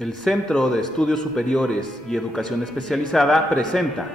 El Centro de Estudios Superiores y Educación Especializada presenta.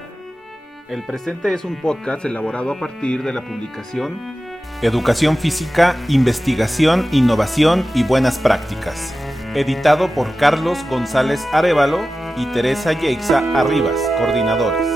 El presente es un podcast elaborado a partir de la publicación Educación Física, Investigación, Innovación y Buenas Prácticas, editado por Carlos González Arevalo y Teresa Yeixa Arribas, coordinadores.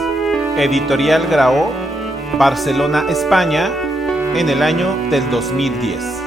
Editorial Grao, Barcelona, España, en el año del 2010.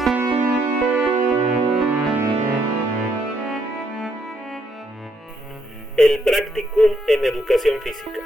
El Practicum en Educación Física.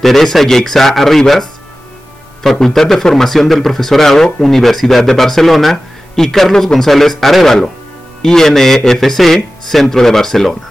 Teresa Yeixa Arribas, Facultad de Formación del Profesorado, Universidad de Barcelona, y Carlos González Arevalo, INEFC, Centro de Barcelona.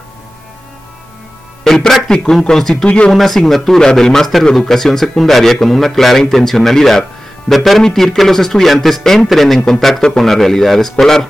El Practicum constituye una asignatura del Máster de Educación Secundaria con una clara intencionalidad de permitir que los estudiantes entren en contacto con la realidad escolar.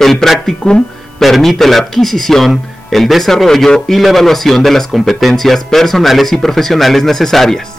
El Practicum permite la adquisición, el desarrollo y la evaluación de las competencias personales y profesionales necesarias.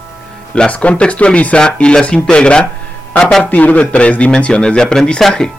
Las contextualiza y las integra a partir de tres dimensiones de aprendizaje.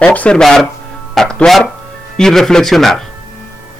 Observar, actuar y reflexionar.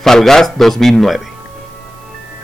Falgas 2009.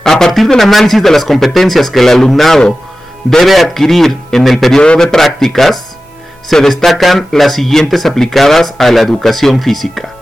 A partir del análisis de las competencias que el alumnado debe adquirir en el periodo de prácticas, se destacan las siguientes aplicadas a la educación física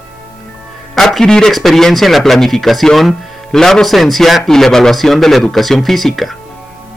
adquirir experiencia en la planificación, la docencia y la evaluación de la educación física,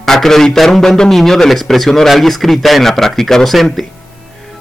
acreditar un buen dominio de la expresión oral y escrita en la práctica docente,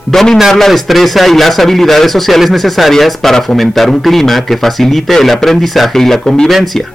dominar la destreza y las habilidades sociales necesarias para fomentar un clima que facilite el aprendizaje y la convivencia,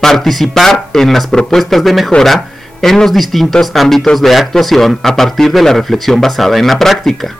participar en las propuestas de mejora en los distintos ámbitos de actuación a partir de la reflexión basada en la práctica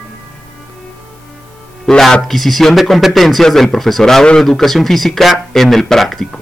la adquisición de competencias del profesorado de educación física en el práctico.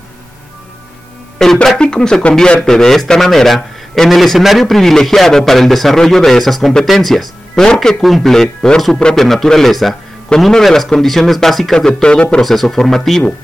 El practicum se convierte de esta manera en el escenario privilegiado para el desarrollo de esas competencias, porque cumple, por su propia naturaleza, con una de las condiciones básicas de todo proceso formativo,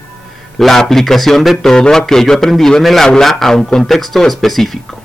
la aplicación de todo aquello aprendido en el aula a un contexto específico.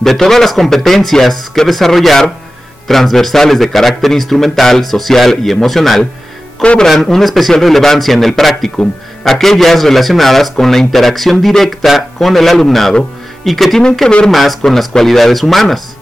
De todas las competencias que desarrollar, transversales de carácter instrumental, social y emocional, cobran una especial relevancia en el practicum, aquellas relacionadas con la interacción directa con el alumnado y que tienen que ver más con las cualidades humanas.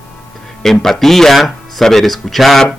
Empatía, saber escuchar,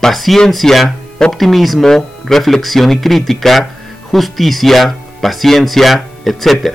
paciencia, optimismo, reflexión y crítica, justicia, paciencia, etc.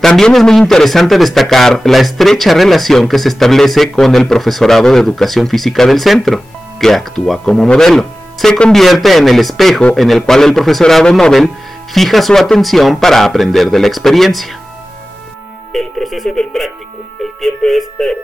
También es muy interesante destacar la estrecha relación que se establece con el profesorado de educación física del centro, que actúa como modelo. Se convierte en el espejo en el cual el profesorado Nobel fija su atención para aprender de la experiencia. El proceso del práctico, el tiempo es oro.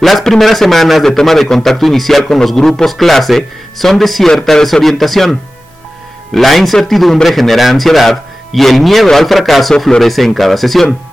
Las primeras semanas de toma de contacto inicial con los grupos clase son de cierta desorientación. La incertidumbre genera ansiedad y el miedo al fracaso florece en cada sesión.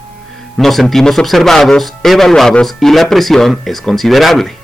Nos sentimos observados, evaluados y la presión es considerable.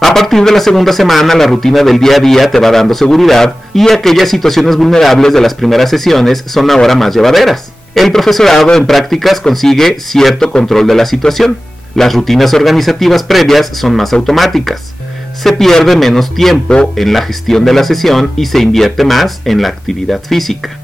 A partir de la segunda semana, la rutina del día a día te va dando seguridad y aquellas situaciones vulnerables de las primeras sesiones son ahora más llevaderas. El profesorado en prácticas consigue cierto control de la situación. Las rutinas organizativas previas son más automáticas. Se pierde menos tiempo en la gestión de la sesión y se invierte más en la actividad física.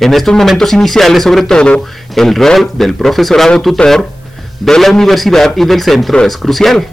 En estos momentos iniciales, sobre todo, el rol del profesorado tutor de la universidad y del centro es crucial.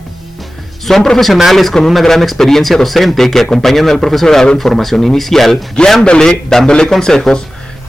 Son profesionales con una gran experiencia docente que acompañan al profesorado en formación inicial, guiándole, dándole consejos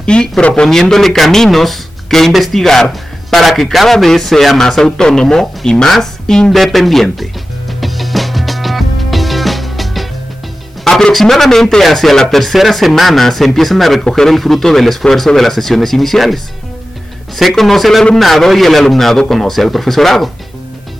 y proponiéndole caminos que investigar para que cada vez sea más autónomo y más independiente. Aproximadamente hacia la tercera semana se empiezan a recoger el fruto del esfuerzo de las sesiones iniciales. Se conoce al alumnado y el alumnado conoce al profesorado.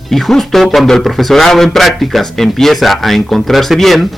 Y justo cuando el profesorado en prácticas empieza a encontrarse bien,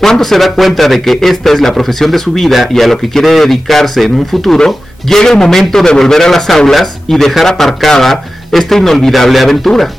cuando se da cuenta de que esta es la profesión de su vida y a lo que quiere dedicarse en un futuro, llega el momento de volver a las aulas y dejar aparcada esta inolvidable aventura.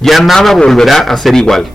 Ya nada volverá a ser igual.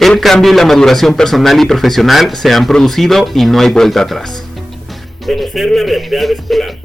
El cambio y la maduración personal y profesional se han producido y no hay vuelta atrás. Conocer la realidad escolar.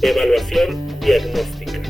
Evaluación diagnóstica.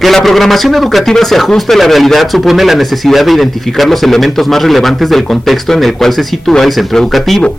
Que la programación educativa se ajuste a la realidad supone la necesidad de identificar los elementos más relevantes del contexto en el cual se sitúa el centro educativo.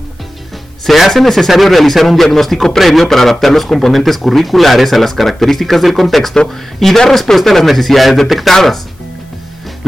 Se hace necesario realizar un diagnóstico previo para adaptar los componentes curriculares a las características del contexto y dar respuesta a las necesidades detectadas.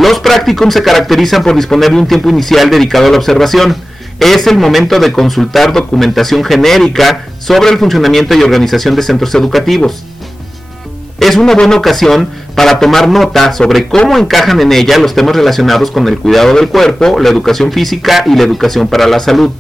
Los practicums se caracterizan por disponer de un tiempo inicial dedicado a la observación. Es el momento de consultar documentación genérica sobre el funcionamiento y organización de centros educativos. Es una buena ocasión para tomar nota sobre cómo encajan en ella los temas relacionados con el cuidado del cuerpo, la educación física y la educación para la salud.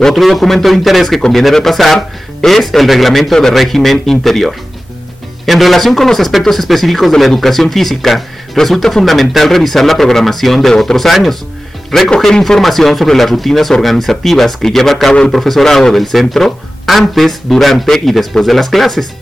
Otro documento de interés que conviene repasar es el reglamento de régimen interior. En relación con los aspectos específicos de la educación física, resulta fundamental revisar la programación de otros años, recoger información sobre las rutinas organizativas que lleva a cabo el profesorado del centro antes, durante y después de las clases,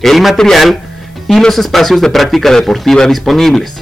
el material y los espacios de práctica deportiva disponibles.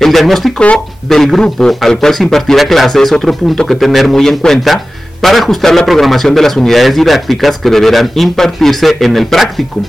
El diagnóstico del grupo al cual se impartirá clase es otro punto que tener muy en cuenta para ajustar la programación de las unidades didácticas que deberán impartirse en el práctico,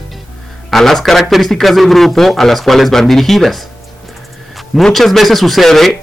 a las características del grupo a las cuales van dirigidas. Muchas veces sucede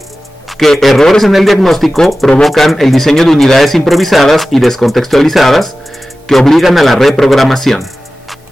que errores en el diagnóstico provocan el diseño de unidades improvisadas y descontextualizadas que obligan a la reprogramación.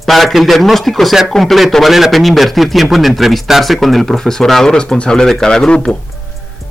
Para que el diagnóstico sea completo vale la pena invertir tiempo en entrevistarse con el profesorado responsable de cada grupo,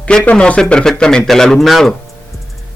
que conoce perfectamente al alumnado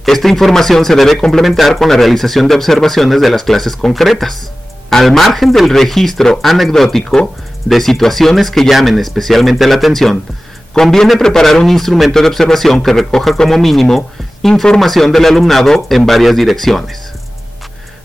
esta información se debe complementar con la realización de observaciones de las clases concretas. Al margen del registro anecdótico de situaciones que llamen especialmente la atención, conviene preparar un instrumento de observación que recoja como mínimo información del alumnado en varias direcciones.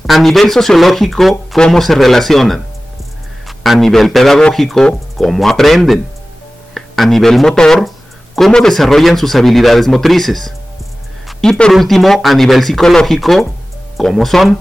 A nivel sociológico, cómo se relacionan. A nivel pedagógico, cómo aprenden. A nivel motor, cómo desarrollan sus habilidades motrices. Y por último, a nivel psicológico, ¿cómo son?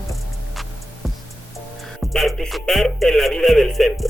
Participar en la vida del centro.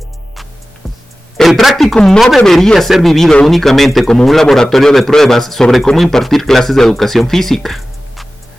El practicum no debería ser vivido únicamente como un laboratorio de pruebas sobre cómo impartir clases de educación física.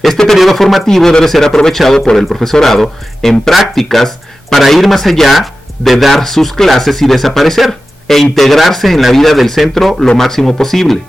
Este periodo formativo debe ser aprovechado por el profesorado en prácticas para ir más allá de dar sus clases y desaparecer, e integrarse en la vida del centro lo máximo posible.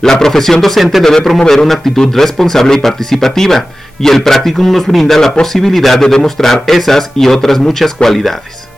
La profesión docente debe promover una actitud responsable y participativa, y el practicum nos brinda la posibilidad de demostrar esas y otras muchas cualidades.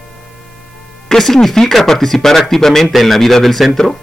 ¿Qué significa participar activamente en la vida del centro?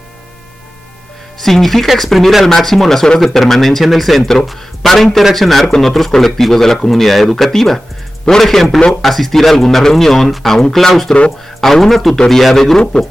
Significa exprimir al máximo las horas de permanencia en el centro para interaccionar con otros colectivos de la comunidad educativa. Por ejemplo, asistir a alguna reunión, a un claustro, a una tutoría de grupo.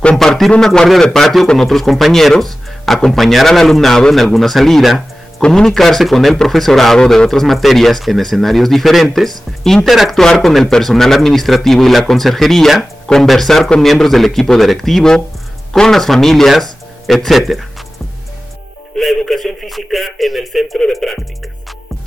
Compartir una guardia de patio con otros compañeros, acompañar al alumnado en alguna salida, comunicarse con el profesorado de otras materias en escenarios diferentes, interactuar con el personal administrativo y la conserjería, conversar con miembros del equipo directivo, con las familias, etc. La educación física en el centro de prácticas.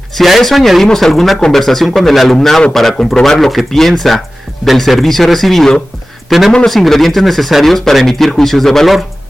Si a eso añadimos alguna conversación con el alumnado para comprobar lo que piensa del servicio recibido, tenemos los ingredientes necesarios para emitir juicios de valor.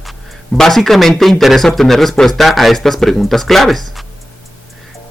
Básicamente interesa obtener respuesta a estas preguntas claves.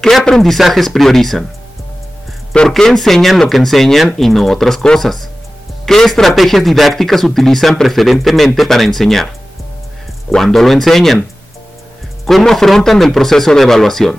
¿Qué aprendizajes priorizan? ¿Por qué enseñan lo que enseñan y no otras cosas? ¿Qué estrategias didácticas utilizan preferentemente para enseñar? ¿Cuándo lo enseñan? ¿Cómo afrontan el proceso de evaluación?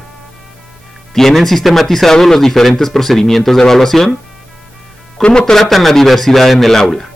¿Tienen sistematizados los diferentes procedimientos de evaluación? ¿Cómo tratan la diversidad en el aula?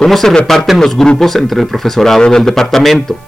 ¿Cómo se reparten los grupos entre el profesorado del departamento?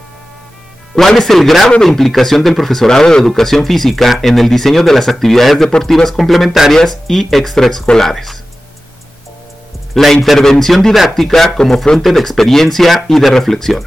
¿Cuál es el grado de implicación del profesorado de educación física en el diseño de las actividades deportivas complementarias y extraescolares? La intervención didáctica como fuente de experiencia y de reflexión.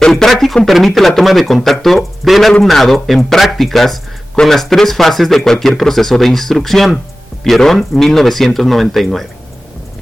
El practicum permite la toma de contacto del alumnado en prácticas con las tres fases de cualquier proceso de instrucción. Pierón 1999.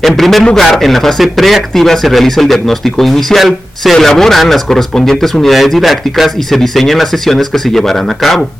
En primer lugar, en la fase preactiva se realiza el diagnóstico inicial, se elaboran las correspondientes unidades didácticas y se diseñan las sesiones que se llevarán a cabo.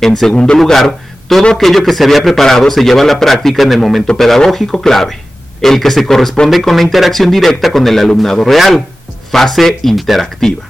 En segundo lugar, todo aquello que se había preparado se lleva a la práctica en el momento pedagógico clave, el que se corresponde con la interacción directa con el alumnado real, fase interactiva.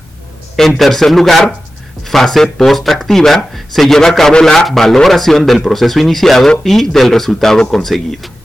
En tercer lugar, fase postactiva, se lleva a cabo la valoración del proceso iniciado y del resultado conseguido.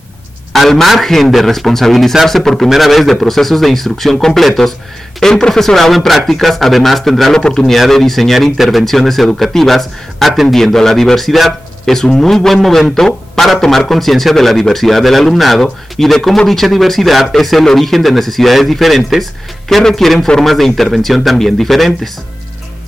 Al margen de responsabilizarse por primera vez de procesos de instrucción completos, el profesorado en prácticas además tendrá la oportunidad de diseñar intervenciones educativas atendiendo a la diversidad. es un muy buen momento para tomar conciencia de la diversidad del alumnado y de cómo dicha diversidad es el origen de necesidades diferentes que requieren formas de intervención también diferentes.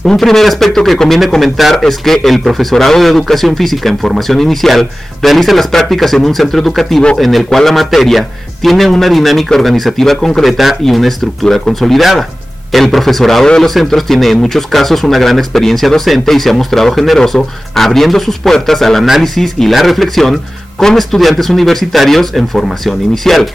Un primer aspecto que conviene comentar es que el profesorado de educación física en formación inicial realiza las prácticas en un centro educativo en el cual la materia tiene una dinámica organizativa concreta y una estructura consolidada. El profesorado de los centros tiene en muchos casos una gran experiencia docente y se ha mostrado generoso abriendo sus puertas al análisis y la reflexión con estudiantes universitarios en formación inicial.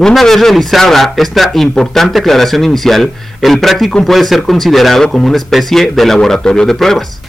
Una vez realizada esta importante aclaración inicial, el practicum puede ser considerado como una especie de laboratorio de pruebas.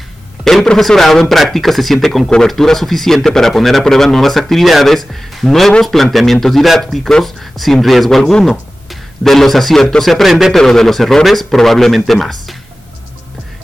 El profesorado en práctica se siente con cobertura suficiente para poner a prueba nuevas actividades, nuevos planteamientos didácticos sin riesgo alguno. De los aciertos se aprende, pero de los errores probablemente más.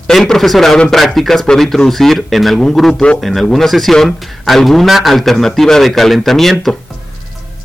El profesorado en prácticas puede introducir en algún grupo, en alguna sesión, alguna alternativa de calentamiento,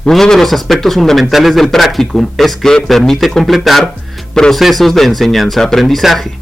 uno de los aspectos fundamentales del practicum es que permite completar procesos de enseñanza-aprendizaje.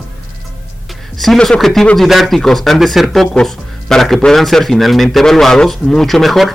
Si los objetivos didácticos han de ser pocos para que puedan ser finalmente evaluados, mucho mejor.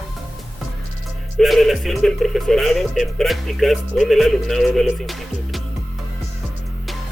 La relación del profesorado en prácticas con el alumnado de los institutos.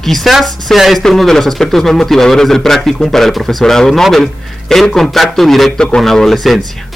Quizás sea este uno de los aspectos más motivadores del practicum para el profesorado Nobel, el contacto directo con la adolescencia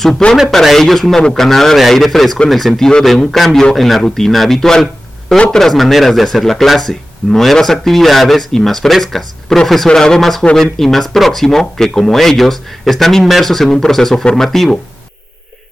supone para ellos una bocanada de aire fresco en el sentido de un cambio en la rutina habitual, otras maneras de hacer la clase, nuevas actividades y más frescas, profesorado más joven y más próximo que como ellos están inmersos en un proceso formativo.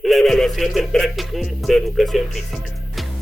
La evaluación del practicum de educación física.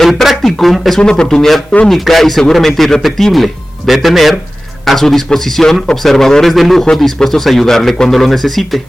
El practicum es una oportunidad única y seguramente irrepetible de tener a su disposición observadores de lujo dispuestos a ayudarle cuando lo necesite.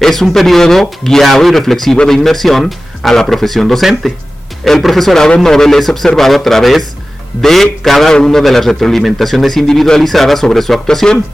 Es un periodo guiado y reflexivo de inmersión a la profesión docente. El profesorado Nobel es observado a través de cada una de las retroalimentaciones individualizadas sobre su actuación.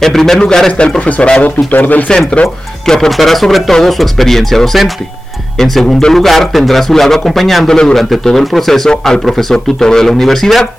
En primer lugar está el profesorado tutor del centro, que aportará sobre todo su experiencia docente. En segundo lugar, tendrá su lado acompañándole durante todo el proceso al profesor tutor de la universidad.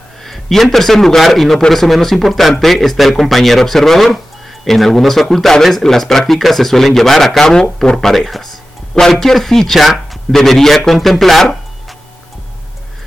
Y en tercer lugar, y no por eso menos importante, está el compañero observador, en algunas facultades las prácticas se suelen llevar a cabo por parejas. Cualquier ficha debería contemplar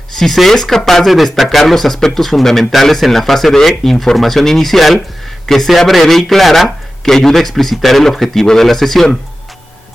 si se es capaz de destacar los aspectos fundamentales en la fase de información inicial, que sea breve y clara, que ayude a explicitar el objetivo de la sesión.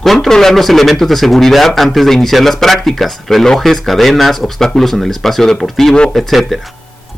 Controlar los elementos de seguridad antes de iniciar las prácticas, relojes, cadenas, obstáculos en el espacio deportivo, etc.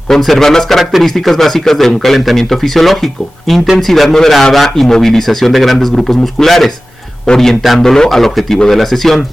Conservar las características básicas de un calentamiento fisiológico, intensidad moderada y movilización de grandes grupos musculares, orientándolo al objetivo de la sesión.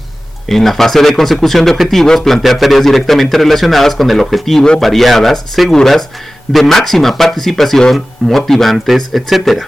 En la fase de consecución de objetivos, plantear tareas directamente relacionadas con el objetivo, variadas, seguras, de máxima participación, motivantes, etc.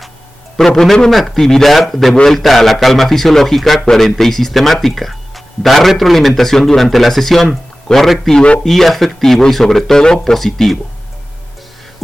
Proponer una actividad de vuelta a la calma fisiológica coherente y sistemática. Dar retroalimentación durante la sesión, correctivo y afectivo y sobre todo positivo.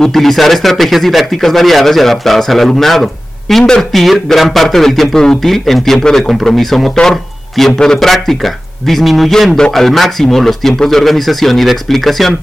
Utilizar estrategias didácticas variadas y adaptadas al alumnado. Invertir gran parte del tiempo útil en tiempo de compromiso motor, tiempo de práctica, disminuyendo al máximo los tiempos de organización y de explicación.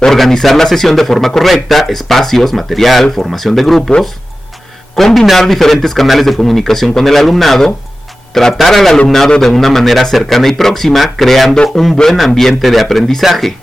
Organizar la sesión de forma correcta, espacios, material, formación de grupos. Combinar diferentes canales de comunicación con el alumnado. Tratar al alumnado de una manera cercana y próxima, creando un buen ambiente de aprendizaje.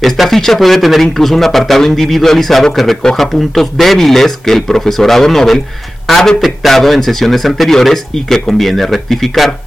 Esta ficha puede tener incluso un apartado individualizado que recoja puntos débiles que el profesorado Nobel ha detectado en sesiones anteriores y que conviene rectificar.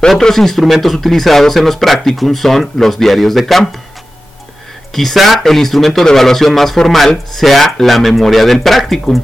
Otros instrumentos utilizados en los practicums son los diarios de campo. Quizá el instrumento de evaluación más formal sea la memoria del practicum.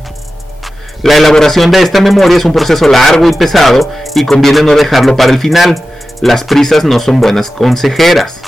La elaboración de esta memoria es un proceso largo y pesado y conviene no dejarlo para el final. Las prisas no son buenas consejeras.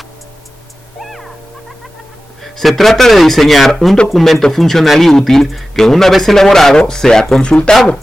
Se trata de diseñar un documento funcional y útil que una vez elaborado sea consultado.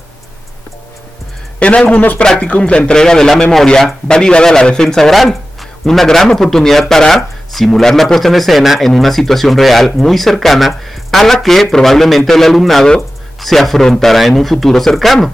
En algunos practicums la entrega de la memoria va ligada a la defensa oral, una gran oportunidad para simular la puesta en escena en una situación real muy cercana a la que probablemente el alumnado se afrontará en un futuro cercano.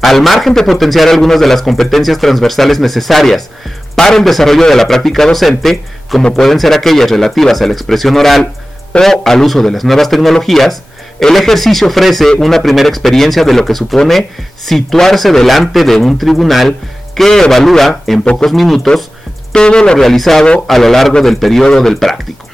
Al margen de potenciar algunas de las competencias transversales necesarias para el desarrollo de la práctica docente, como pueden ser aquellas relativas a la expresión oral o al uso de las nuevas tecnologías, El ejercicio ofrece una primera experiencia de lo que supone situarse delante de un tribunal que evalúa en pocos minutos todo lo realizado a lo largo del periodo del práctico.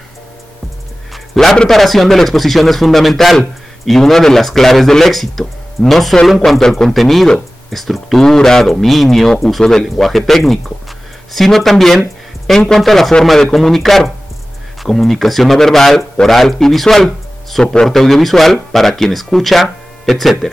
La preparación de la exposición es fundamental y una de las claves del éxito, no solo en cuanto al contenido, estructura, dominio, uso del lenguaje técnico, sino también en cuanto a la forma de comunicar, comunicación no verbal, oral y visual, soporte audiovisual para quien escucha, etc.